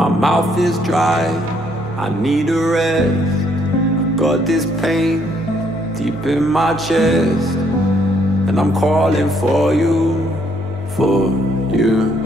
My mouth is dry, I need a rest. I got this pain deep in my chest, and I'm calling for you, for you.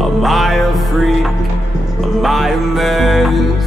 Am I a freak? Am I a mess?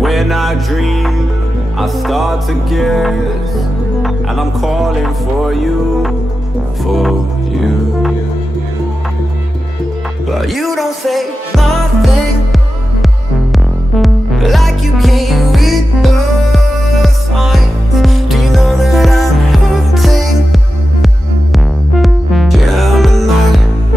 When I dream, I start to guess and I'm calling for you, for you. But you don't say no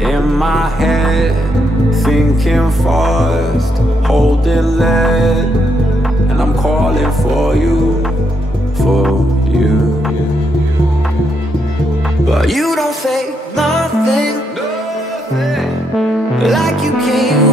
in my head, thinking fast, holding lead, and I'm calling for you, for you. But you don't say nothing, nothing. like you can't.